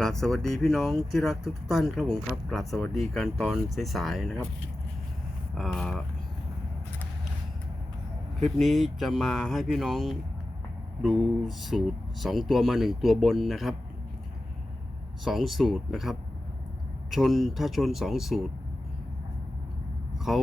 กราบสวัสดีพี่น้องที่รักทุกท่านครับผมครับกราบสวัสดีกันตอนสายๆนะครับ คลิปนี้จะมาให้พี่น้องดูสูตร 2 ตัวมา 1 ตัวบนนะครับ 2 สูตรนะครับ ชนถ้าชน 2 สูตร เขา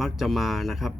มักจะมานะครับ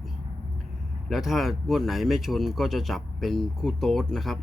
แล้วถ้างวดไหนไม่ชนก็จะจับเป็นคู่โต๊ดนะครับ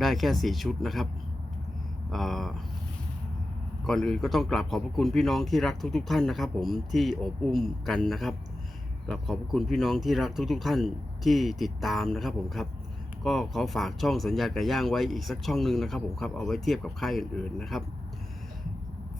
ได้แค่ 4 ชุดนะครับ ก่อนอื่นก็ต้องกราบขอบพระคุณพี่น้องที่รักทุกๆท่านนะครับ ผมที่โอบอุ้มกันนะครับกราบขอบพระคุณพี่น้องที่รักทุกๆท่านที่ติดตามนะครับผมครับ ก็ขอฝากช่องสัญญาไก่ย่างไว้อีกสักช่องหนึ่งนะครับ ผมครับเอาไว้เทียบกับค่ายอื่นๆนะครับ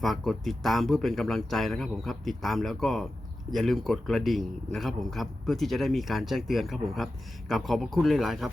ฝากกดติดตามเพื่อเป็นกำลังใจนะครับ ผมครับติดตามแล้วก็อย่าลืมกดกระดิ่งนะครับ ผมครับเพื่อที่จะได้มีการแจ้งเตือนครับผมครับกับขอบพระคุณหลายๆครับ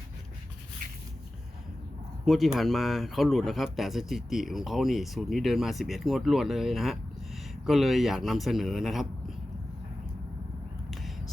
งวดที่ผ่านมาเขาหลุดนะครับ แต่สถิติของเขานี่สูตรนี้เดินมา 11 งวดรวดเลยนะฮะก็เลยอยากนำเสนอนะครับ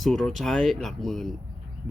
สูตรเราใช้หลักหมื่น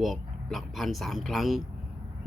บวกหลักพันสามครั้ง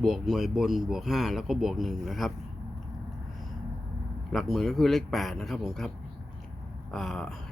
บวกหน่วยบนบวก 5 แล้วก็บวก1นะครับ หลักหมื่นก็คือเลข 8 นะครับผมครับ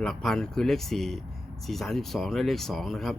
หลักพันคือเลข 4 4 32และเลข 2 นะครับ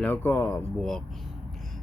แล้วก็บวก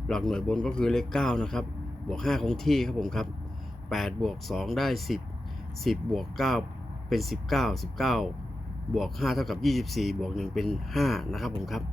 หลักหน่วยบนก็คือเลข 9 นะครับ บวก 5 คงที่ครับผมครับ 8 บวก 2 ได้ 10 10 บวก 9 เป็น 19 19 บวก 5 เท่ากับ 24 บวก 1 เป็น 5 นะครับผมครับ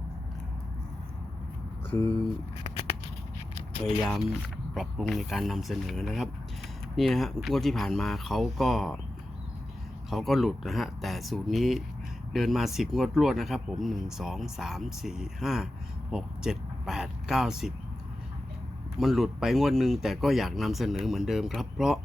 คือพยายามปรับปรุงในการนำเสนอนะครับ นี่นะฮะงวดที่ผ่านมาเขาก็เขาก็หลุดนะฮะ แต่สูตรนี้เดินมา 10 งวดรวดนะครับผม 1 2 3 4 5 6 7 8 9 10 มันหลุดไปงวดหนึ่งแต่ก็อยากนำเสนอเหมือนเดิมครับ เพราะ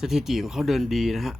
สถิติของเขาเดินดีนะฮะ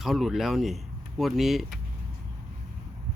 เขาหลุดแล้วนี่ งวดนี้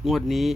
งวดนี้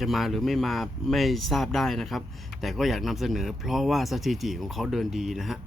จะมาหรือไม่มาไม่ทราบได้นะครับ แต่ก็อยากนำเสนอ เพราะว่าสถิติของเขาเดินดีนะฮะ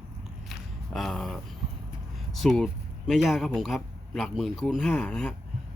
สูตรไม่ยากครับผมครับ หลักหมื่นคูณ5นะฮะ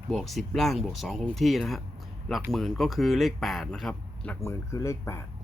บวก10ล่างบวก2คงที่นะฮะหลักหมื่นก็คือเลข8นะครับ หลักหมื่นคือเลข8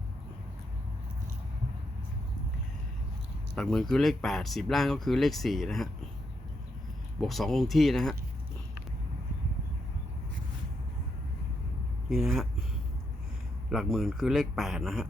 หลักหมื่นคือเลข 8 10 ล่างก็คือเลข 4 นะฮะ บวก2คงที่นะฮะ นี่นะฮะ หลักหมื่นคือเลข 8 นะฮะ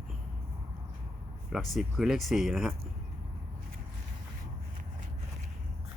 หลัก 10 คือเลข 4 นะฮะ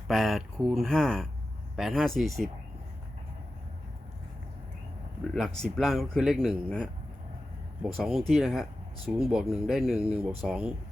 8คูณ5 8 5 40 หลัก 10 ล่างก็คือเลข 1 นะฮะ บวก 2 คงที่นะฮะ0บวก 1 ได้ 1 1บวก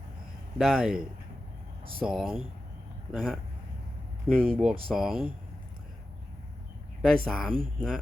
2 ได้ 2นะฮะ1บวก2ได้3นะฮะ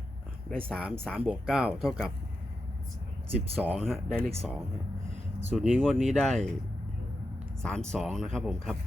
ได้3 3บวก9เท่ากับ 12ฮะได้เลข2ฮะสูตรนี้งวดนี้ได้ 32 นะครับผมครับ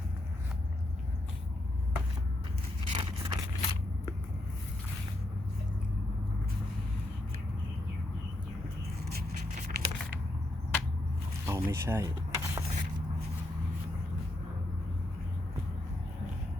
เอาไม่ใช่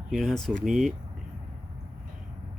นี่นะฮะสูตรนี้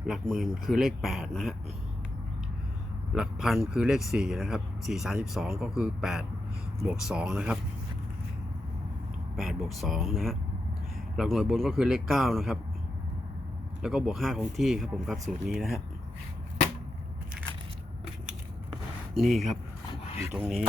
หลักหมื่นคือเลข8นะฮะหลักพันคือเลข4นะครับ4 32ก็คือ8บวก2นะครับ8บวก2นะฮะหลักหน่วยบนก็คือเลข9นะครับ แล้วก็บวก5ของที่ครับผมครับสูตรนี้นะฮะนี่ครับ อยู่ตรงนี้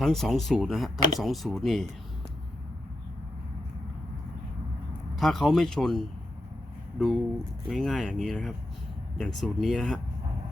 ทั้งสองสูตรนะฮะทั้งสองสูตรนี่ ถ้าเขาไม่ชนดูง่ายๆอย่างนี้นะครับ อย่างสูตรนี้นะฮะ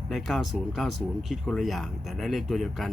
ได้ 90 90 คิดคนละอย่าง แต่ได้เลขตัวเดียวกัน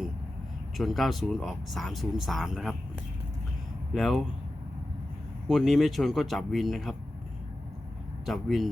ชน 90 ออก 303 นะครับ แล้วงวดนี้ไม่ชนก็จับวินนะครับ จับวิน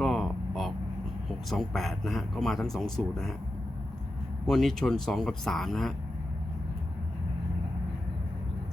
ก็ออก 628 นะฮะ ก็มาทั้งสองสูตรนะฮะ วันนี้ชน2กับ3นะฮะ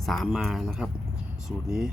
3มมานะครับ สูตรนี้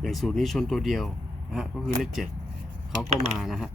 อย่างสูตรนี้ชนตัวเดียวนะฮะก็คือเลข7เขาก็มานะฮะ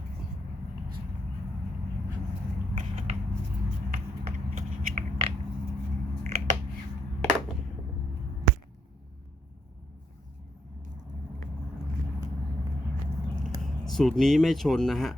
สูตรนี้ไม่ชนนะฮะ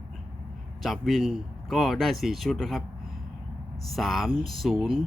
จับวิน ก็ได้สี่ชุดนะครับสามศูนย์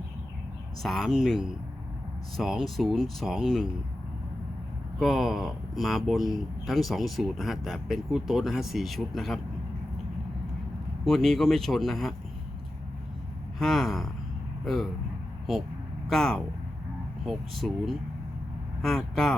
สามหนึ่งสองศูนย์สองหนึ่งก็มาบนทั้งสองสูตรนะฮะ แต่เป็นคู่โต๊ดนะฮะสี่ชุดนะครับงวดนี้ก็ไม่ชนนะฮะห้าเออหกเก้าหกศูนย์ห้าเก้า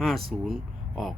ห้าศูนย์ออก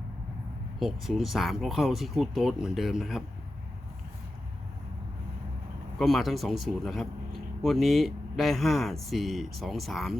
หกศูนย์สามก็เข้าที่คู่โต๊ดเหมือนเดิมนะครับ ก็มาทั้งสองสูตรนะครับงวดนี้ได้ห้าสี่สองสาม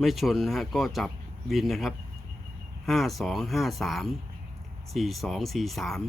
ไม่ชนนะฮะก็จับวินนะครับห้าสองห้าสามสี่สองสี่สาม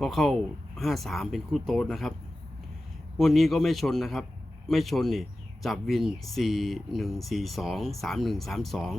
ก็เข้าห้าสามเป็นคู่โต๊ดนะครับงวดนี้ก็ไม่ชนนะครับ ไม่ชนนี่จับวินสี่หนึ่งสี่สองสามหนึ่งสามสอง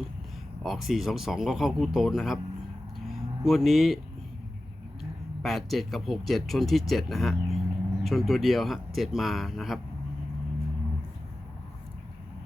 ออกสี่สองสองก็เข้าคู่โต๊ดนะครับงวดนี้แปดเจ็ดกับหกเจ็ดชนที่เจ็ดนะฮะ ชนตัวเดียวฮะเจ็ดมานะครับ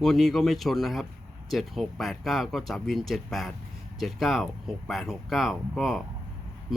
งวดนี้ก็ไม่ชนนะครับเจ็ดหกแปดเก้าก็จับวินเจ็ดแปดเจ็ดเก้าหกแปดหกเก้าก็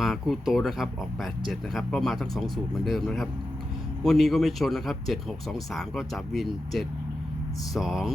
มาคู่โตะนะครับออกแปดเจ็ดนะครับ ก็มาทั้งสองสูตรเหมือนเดิมนะครับงวดนี้ก็ไม่ชนนะครับเจ็ดหกสองสามก็จับวินเจ็ดสอง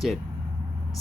เจ็ด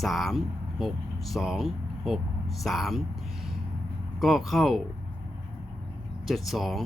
สามหกสองหกสามก็เข้าเจ็ดสอง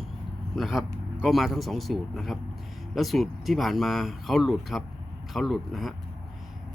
นะครับ ก็มาทั้งสองสูตรนะครับ แล้วสูตรที่ผ่านมาเขาหลุดครับเขาหลุดนะฮะ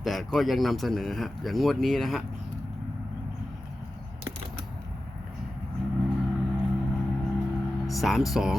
แต่ก็ยังนำเสนอฮะอย่างงวดนี้นะฮะสามสอง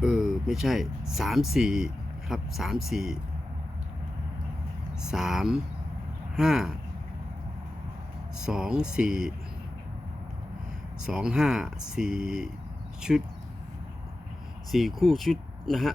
เออ ไม่ใช่สามสี่ครับสามสี่สามห้าสองสี่ สองห้าสี่ชุดสี่คู่ชุดนะฮะ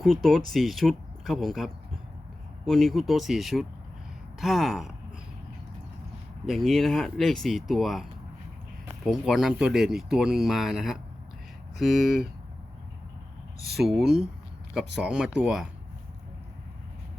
คู่โต๊ดสี่ชุดครับผมครับ วันนี้คู่โต๊ดสี่ชุด ถ้า อย่างนี้นะฮะ เลขสี่ตัว ผมขอนำตัวเด่นอีกตัวหนึ่งมานะฮะ คือศูนย์กับสองมาตัว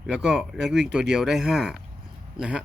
แล้วก็เลขวิ่งตัวเดียวได้ห้านะฮะ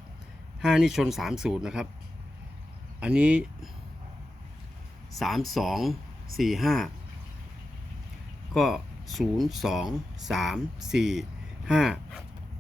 ห้านี่ชนสามสูตรนะครับ อันนี้สามสองสี่ห้าก็ศูนย์สองสามสี่ห้า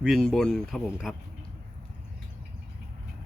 วินบนครับผมครับ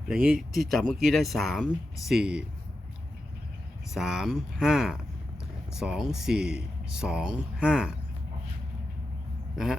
อย่างนี้ที่จับเมื่อกี้ได้สามสี่สามห้าสองสี่สองห้านะฮะ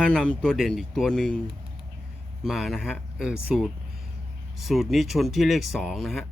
ถ้านำตัวเด่นอีกตัวหนึ่งมานะฮะเออสูตรสูตรนี้ชนที่เลขสองนะฮะ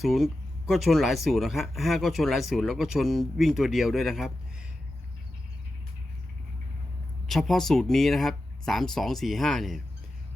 ศูนย์ก็ชนหลายสูตรนะฮะห้าก็ชนหลายสูตรแล้วก็ชนวิ่งตัวเดียวด้วยนะครับ เฉพาะสูตรนี้นะครับสามสองสี่ห้าเนี่ย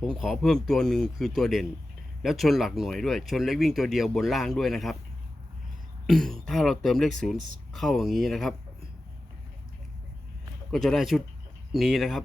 ผมขอเพิ่มตัวหนึ่งคือตัวเด่น แล้วชนหลักหน่วยด้วย ชนเลขวิ่งตัวเดียวบนล่างด้วยนะครับ ถ้าเราเติมเลขศูนย์เข้าอย่างนี้นะครับ ก็จะได้ชุด นี้นะครับ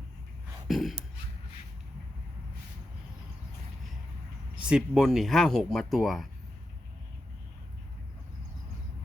สิบบนนี่ห้าหกมาตัว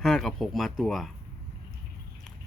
ห้ากับหกมาตัว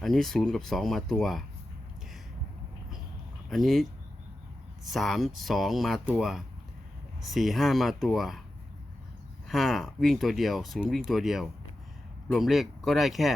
อันนี้ศูนย์กับสองมาตัว อันนี้สามสองมาตัวสี่ห้ามาตัวห้าวิ่งตัวเดียวศูนย์วิ่งตัวเดียว รวมเลขก็ได้แค่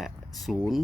ศูนย์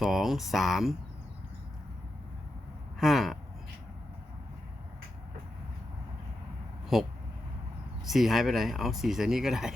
สองสามห้าหก สี่หายไปไหน เอาสี่ใส่นี่ก็ได้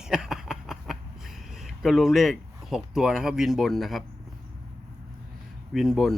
ก็รวมเลขหกตัวนะครับ วินบนนะครับ วินบน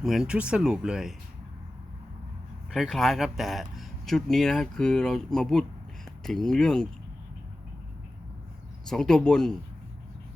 เหมือนชุดสรุปเลย คล้าย ๆครับ แต่ชุดนี้นะค,คือเรามาพูดถึงเรื่องสองตัวบน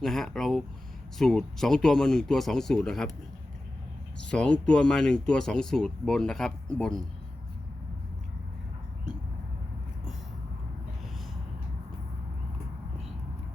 นะฮะเราสูตรสองตัวมาหนึ่งตัวสองสูตรนะครับสองตัวมาหนึ่งตัวสองสูตรบนนะครับบน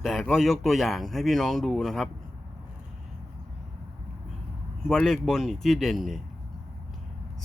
แต่ก็ยกตัวอย่างให้พี่น้องดูนะครับ ว่าเลขบนที่เด่นนี่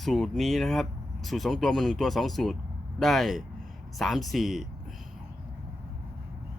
สูตรนี้นะครับ สูตรสองตัวมาหนึ่งตัวสองสูตรได้สามสี่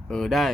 เอออได้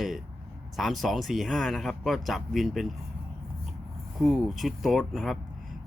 สามสองสี่ห้านะครับ ก็จับวินเป็นคู่ชุดโต๊ดนะครับ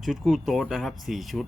ชุดคู่โต๊ดนะครับสี่ชุด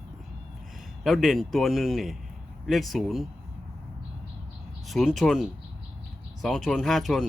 แล้วเด่นตัวหนึ่งนี่เลขศูนย์ศูนย์ชนสองชนห้าชน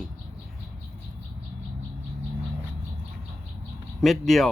เม็ดเดียว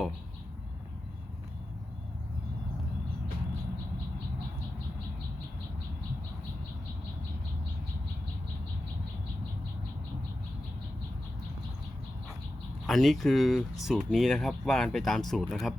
อันนี้คือสูตรนี้นะครับว่ากันไปตามสูตรนะครับ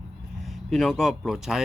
พี่น้องก็โปรดใช้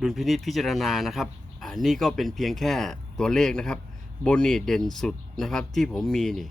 ดุลพินิษพิจารณานะครับอันนี้ก็เป็นเพียงแค่ตัวเลขนะครับ บนนี่เด่นสุดนะครับที่ผมมีนี่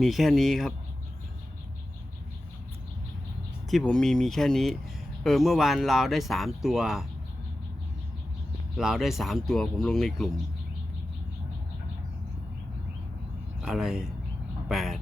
มีแค่นี้ครับ ที่ผมมีมีแค่นี้ เออเมื่อวานลาได้สามตัวลาได้สามตัวผมลงในกลุ่ม อะไรแปด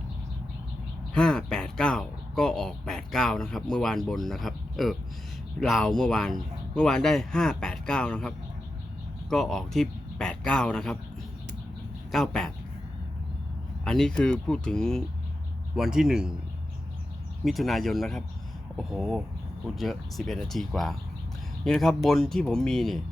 ห้าแปดเก้าก็ออกแปดเก้านะครับ เมื่อวานบนนะครับ เออลาเมื่อวานเมื่อวานได้ห้าแปดเก้านะครับ ก็ออกที่แปดเก้านะครับเก้าแปด อันนี้คือพูดถึงวันที่หนึ่งมิถุนายนนะครับ โอ้โห พูดเยอะ 11 นาทีกว่า นี่นะครับบนที่ผมมีเนี่ย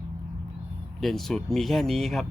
เด่นสุดมีแค่นี้ครับ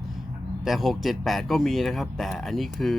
แต่ 6 7 8 ก็มีนะครับ แต่อันนี้คือ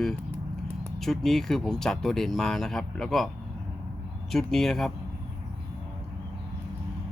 ชุดนี้คือผมจัดตัวเด่นมานะครับ แล้วก็ชุดนี้นะครับ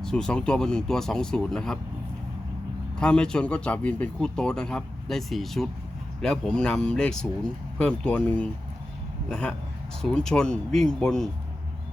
สูตร2ตัวบนหนึ่งตัว2สูตรนะครับ ถ้าไม่ชนก็จับวินเป็นคู่โต๊ดนะครับ ได้4ชุด แล้วผมนำเลขศูนย์เพิ่มตัวหนึ่งนะฮะศูนย์ชนวิ่งบน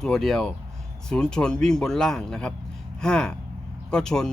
ตัวเดียว ศูนย์ชนวิ่งบนล่างนะครับห้าก็ชน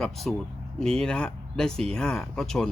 กับสูตรนี้นะฮะได้สี่ห้าก็ชน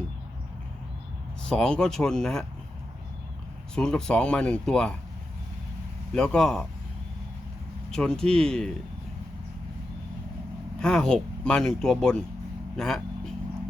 สองก็ชนนะฮะศูนย์กับสองมาหนึ่งตัว แล้วก็ชนที่ห้าหกมาหนึ่งตัวบนนะฮะ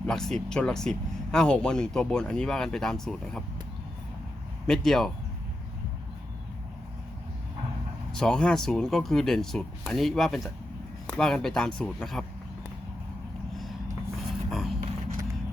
หลักสิบชนหลักสิบ ห้าหกมาหนึ่งตัวบน อันนี้ว่ากันไปตามสูตรนะครับ เม็ดเดียว250ก็คือเด่นสุด อันนี้ว่าเป็นว่ากันไปตามสูตรนะครับ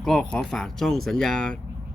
ก็ขอฝากช่องสัญญา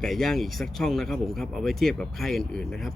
ไก่ย่างอีกสักช่องนะครับผมครับ เอาไว้เทียบกับค่ายอื่นๆนะครับ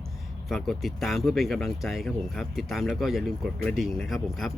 ฝากกดติดตามเพื่อเป็นกำลังใจครับผมครับ ติดตามแล้วก็อย่าลืมกดกระดิ่งนะครับผมครับ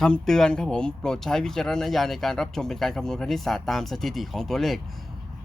คำเตือนครับผมโปรดใช้วิจารณญาณในการรับชมเป็นการคำนวณคณิตศาสตร์ตามสถิติของตัวเลข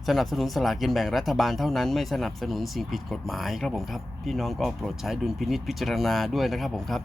สนับสนุนสลากกินแบ่งรัฐบาลเท่านั้นไม่สนับสนุนสิ่งผิดกฎหมายครับผมครับ พี่น้องก็โปรดใช้ดุลพินิษพิจารณาด้วยนะครับผมครับ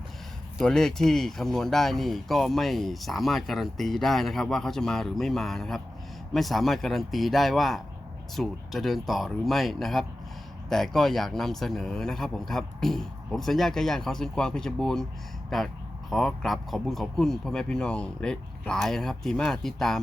ตัวเลขที่คำนวณได้นี่ก็ไม่สามารถการันตีได้นะครับ ว่าเขาจะมาหรือไม่มานะครับ ไม่สามารถการันตีได้ว่าสูตรจะเดินต่อหรือไม่นะครับแต่ก็อยากนำเสนอนะครับผมครับ ผมสัญญาไก่ย่างเขาสุนกวางเพชรบูรณ์กับข อกราบขอบบุญขอบคุณพ่อแม่พี่น้องหลายนะครับ ที่มาติดตาม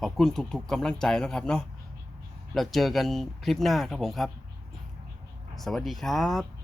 ขอบคุณทุกๆกำลังใจนะครับเนาะเราเจอกันคลิปหน้าครับผมครับ สวัสดีครับ